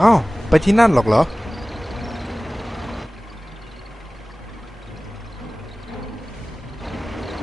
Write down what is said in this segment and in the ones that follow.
อ้าวไปที่นั่นหรอกเหรอ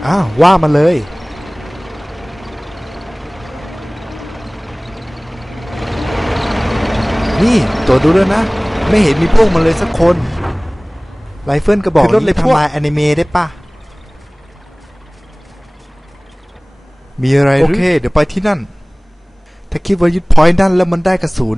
อ้าวว่ามาเลย นี่ตัวดูด้วยนะ ไม่เห็นมีพวกมันเลยสักคนไรเฟิลกระบอกขึ้นรถเลยนี้พวกทำลายแอนิเมะได้ปะมีอะไรโอเค เดี๋ยวไปที่นั่น ถ้าคิดว่ายึดพอยต์นั่นแล้วมันได้กระสุน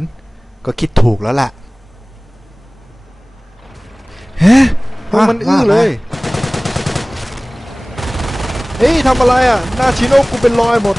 ก็คิดถูกแล้วล่ะเฮ้พวกมันอื้อเลยเฮ้ยทำอะไรอะ หน้าชิโน่กูเป็นรอยหมด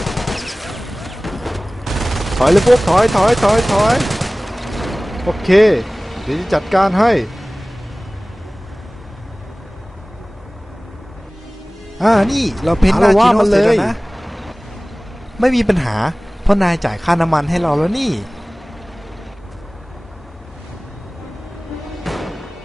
ถอยเลยพวกถอยถอยถอยถอยโอเค เดี๋ยวจะจัดการให้อ่านี่เราเพ้นท์หน้าเอาละว่าจิโนมันเสร็จเลแล้วยนะไม่มีปัญหา เพราะนายจ่ายค่าน้ำมันให้เราแล้วนี่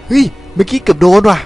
เฮ้ย เมื่อกี้เกือบโดนว่ะ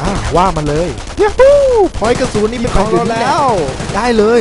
อ่าว่ามาเลยยาฮูพอยกระสุนนี่เป็นของเราแล้ว ได้เลย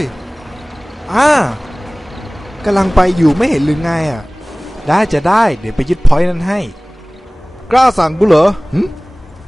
อ่ากำลังไปอยู่ไม่เห็นหรือไงอะ ได้จะได้ เดี๋ยวไปยึดพอยต์นั้นให้ กล้าสั่งกูเหรอหึ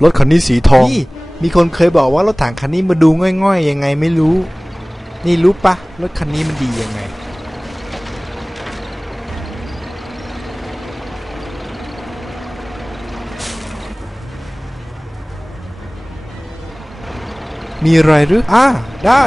รถคันนี้สีทอง นี่ มีคนเคยบอกว่ารถถังคันนี้มาดูง่อยๆยังไงไม่รู้ นี่รู้ปะรถคันนี้มันดียังไง มีอะไรหรืออ่าได้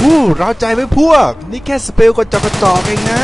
อู้เราใจไว้พวก นี่แค่สเปลกระจอกกระจอกเองนะ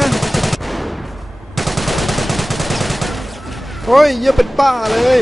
เฮ้ยเยี่ยเป็นป้าเลย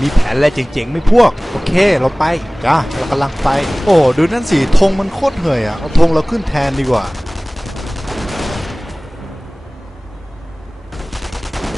มีแผนอะไรเจ๋งๆไม่พวก โอเค เราไปจ้าเรากำลังไป โอ้ ดูนั่นสิธงมันโคตรเหนื่อยอะ เอาธงเราขึ้นแทนดีกว่า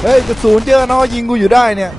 เฮ้ยกระสุนเยอะเนาะยิงกูอยู่ได้เนี่ย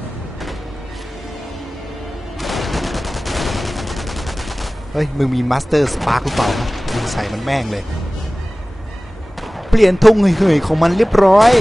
เฮ้ย มึงมีมาสเตอร์สปาร์คหรือเปล่าครับมึงใส่มันแม่งเลย เปลี่ยนธงเห่ยๆของมันเรียบร้อย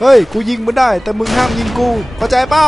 เฮ้ย กูยิงมันได้ แต่มึงห้ามยิงกูเข้าใจเปล่า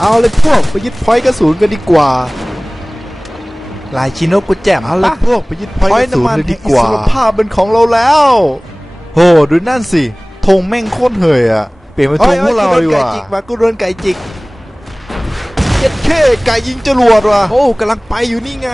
เอาเลยพวกไปยึดพอยต์กระสุนกันดีกว่าลายชิโนกุแจ่มเอาละปะพวกไปยึดพอยต์กระสุนเลยดีกว่าพอยต์น้ำมันแห่งอิสรภาพเป็นของเราแล้ว โหดูนั่นสิธงแม่งโคตรเหยอะ เปลี่ยนเป็นธงพวกเราดีกว่าจิกมากูโดนไก่จิกเย็ดเข้ไก่ยิงจรวดว่ะโอ้กำลังไปอยู่นี่ไง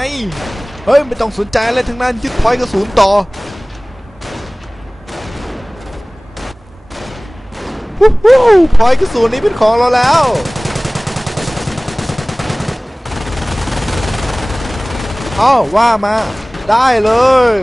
เฮ้ยไม่ต้องสนใจอะไรทั้งนั้นยึดพอยกระสุนต่อวู้ฮู้พอยกระสุนนี้เป็นของเราแล้วอ้าวว่ามา ได้เลย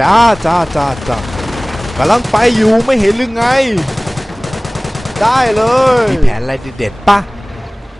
จ้าจ้าจ้าจ้ากำลังไปอยู่ไม่เห็นหรือไง ได้เลย มีแผนอะไรเด็ดๆปะ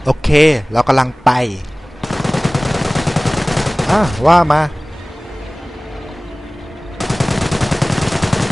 โอเค เรากำลังไปอะว่ามา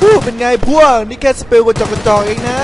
พูเป็นไงพวก นี่แค่สเปลกระจอกกระจอกเองนะ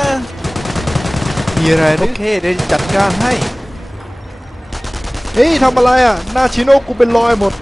มีอะไรหโอรือเคเดี๋ยวจัดการให้ เฮ้ยทำอะไรอะ หน้าชิโน่กูเป็นรอยหมด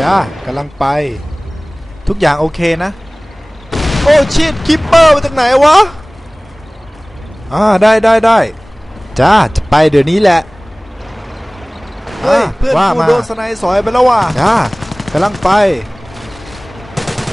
จ้ากำลังไป ทุกอย่างโอเคนะ โอ้ชิดคิปเปอร์มาจากไหนวะ อ่าได้ได้ได้จ้าจะไปเดี๋ยวนี้แหละเฮ้ยอะเพื่อนว่ากูมาโดนสไนด์สอยไปแล้วว่ะจ้ากำลังไป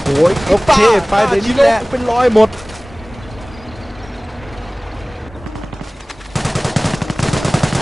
โอ้ยโอเคไปเดี๋ยวนี้แหละเป็นรอยหมด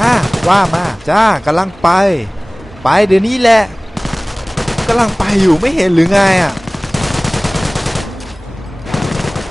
อ่าว่ามาจ้ากำลังไป ไปเดี๋ยวนี้แหละกำลังไปอยู่ไม่เห็นหรือไงอะ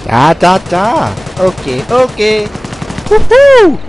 จ้าจ้าจ้าโอเคโอเคฮู้ฮู้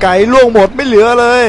ไก่ล่วงหมดไม่เหลือเลย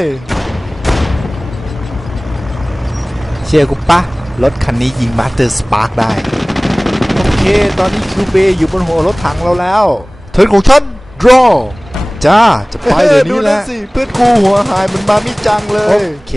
เชื่อกูปะรถคันนี้ยิงมาสเตอร์สปาร์กได้ โอเค ตอนนี้คิวเบย์อยู่บนหัวรถถังเราแล้ว เทิร์นของฉัน draw จ้า จะไปเดี๋ยวดูนี้แหนั่ละนสิ เพื่อนกูหัวหายมันมามิจังเลโอยเค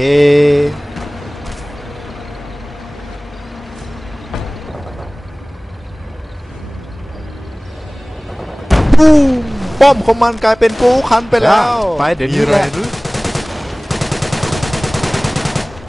ป้อมของมันกลายเป็นปูคันไปแล้วจ้าไปเดี๋ยวนี้มีอะไรแหละหรือ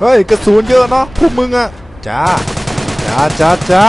เฮ้ยกระสุนเยอะเนาะพวกมึงอะจ้าจ้าจ้าจ้า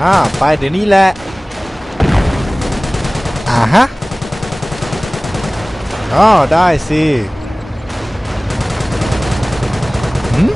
อ่าไปเดี๋ยวนี้แหละอ่าฮะอ๋อได้สิหืม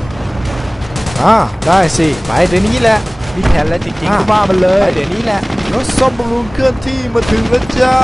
อ่าได้สิไปเดี๋ยวนี้แหละ มีแผนแล้วจริงๆก็ว่ามันเลยไปเดี๋ยวนี้แหละรถซ่อมบำรุงเคลื่อนที่มาถึงแล้วจ้า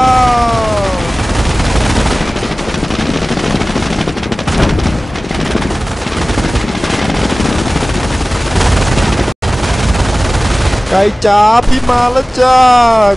ไก่จ๋าพี่มาแล้วจ้า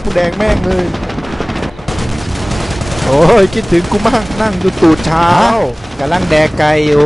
กูแดงแม่งเลยโอ้ยคิดถึงกูมากนั่งดูตูดเช้าอ้าวกำลังแดกไก่อยู่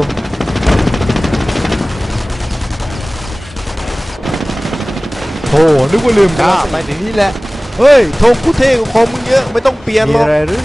โธ่นึกว่าลืมจ้าจ้าไปเดี๋ยวนี้แหละ เฮ้ยโทงกูเท่กว่าคอมมึงเยอะไม่ต้องเปลี่ยนมีหรอกอะไรหรือ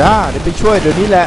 จ้าเดี๋ยวไปช่วยเดี๋ยวนี้แหละ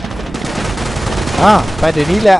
อ่าไปเดี๋ยวนี้แหละ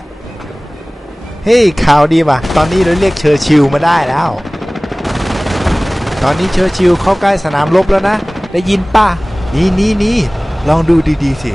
เฮ้ยข่าวดีว่ะ ตอนนี้เราเรียกเชอร์ชิลมาได้แล้ว ตอนนี้เชอร์ชิลเข้าใกล้สนามรบแล้วนะ ได้ยินป่ะ นี่นี่นี่ลองดูดีๆสิ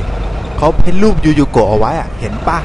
เขาเพ้นรูปยูยูโกะเอาไว้อะเห็นป่ะ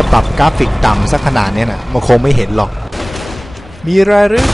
ถ้าปรับกราฟิกต่ำสักขนาดเนี้ยนะมันคงไม่เห็นหรอก มีอะไรหรือ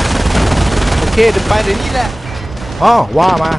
โอเคเดี๋ยวไปเดี๋ยวนี้แหละอ๋อว่ามา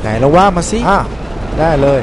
ไหนเราว่ามาสิอะได้เลย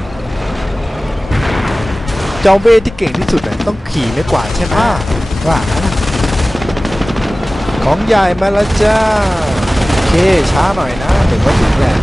จอมเวทที่เก่งที่สุดน่ะต้องขี่ไม่กวาดใช่ไหมว่างั้นน่ะของใหญ่มาแล้วจ้า โอเคช้าหน่อยนะถึงก็ถึงแหละ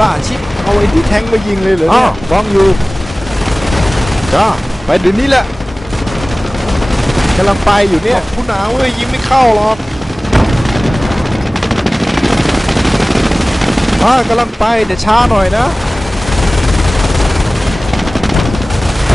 บ้าชิบเอาไอ้ที่แทงมายิงเลยเหรออ๋อเนี่ยมองอยู่จ้าไปเดี๋ยวนี้แหละกำลังไปอยู่เนี่ยกูหนาวเว้ยยิงไม่เข้าหรอกอ่ากำลังไปแต่ช้าหน่อยนะ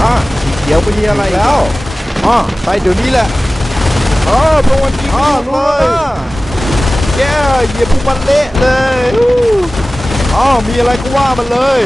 อ่าสีเขียวไปมีอะไรแล้วอ่าไปเดี๋ยวนี้แหละอ๋อเพราะวันนี้อ๋อรู้แล้วนะแย่เหยียบพวกมันเละเลย อู้อ๋อมีอะไรก็ว่ามันเลย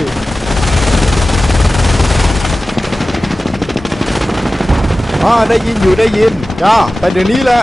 อ่าได้ยินอยู่ได้ยินจ้าไปเดี๋ยวนี้แหละ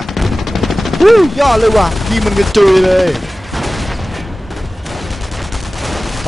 วู้ยอดเลยว่ะยิงมันกระจุยเลย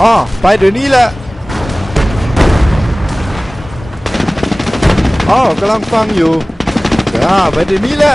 อ๋อไปเดี๋ยวนี้แหละอ๋อกำลังฟังอยู่จ้าไปเดี๋ยวนี้แหละ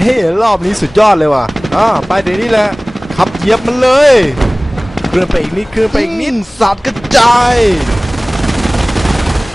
เฮ้รอบนี้สุดยอดเลยว่ะอ่าไปเดี๋ยวนี้แหละขับเหยียบมันเลยเคลื่อนไปอีกนิดเคลื่อนไปอีกนิดสัตว์กระจาย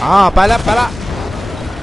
อ่าไปแล้วไปละ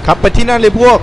ขับไปที่นั่นเลยพวก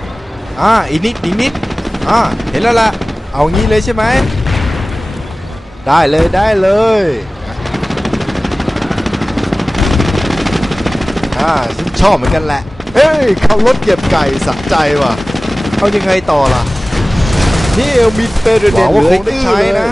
อ่าอีกนิดอีกนิดอ่าเห็นแล้วล่ะเอางี้เลยใช่ไหมได้เลยได้เลยอ่าฉันชอบเหมือนกันแหละเฮ้ยขับรถเก็บไก่สะใจว่ะเอายังไงต่อล่ะ นี่เอลมีเปรหเดวันงเหว่าลืคองได้ได้ใช้ใช้นะนะ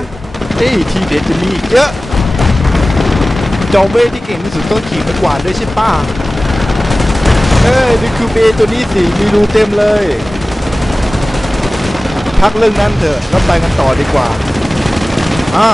เฮ้ยทีเด็ดจะมีอีกเยอะจอมเวทที่เก่งที่สุดต้องขี่ไม้กวาดด้วยใช่ป้าเอ้ยนี่คือเบตัวนี้สิมีรูเต็มเลย พักเรื่องนั้นเถอะแล้วไปกันต่อดีกว่าอ่า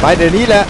ไปเดี๋ยวนี้แหละ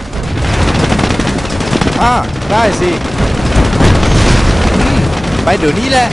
อ่าได้สิอืมไปเดี๋ยวนี้แหละ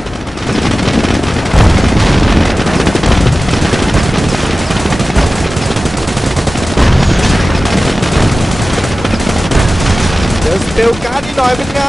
เดี๋ยวสเปลการ์ดนิดหน่อยเป็นไง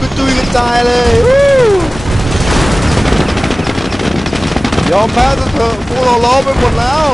กระจุยกระจายเลยวู้ยอมแพ้ซะเถอะพวกเราล้อไปหมดแล้ว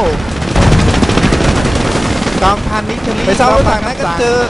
กองพันนิชลีไปเช่ารถถังนั้นกันเถอะ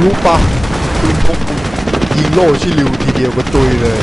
รู้ปะปืนพกกูยิงโล่ชิลิวทีเดียวก็ตุยเลย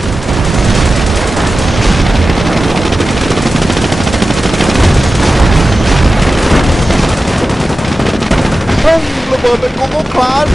ปุ้งระเบิดเป็นโกโก้คลาน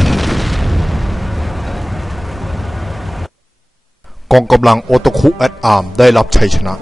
กองกำลังโอโตคุแอดอาร์มได้รับชัยชนะ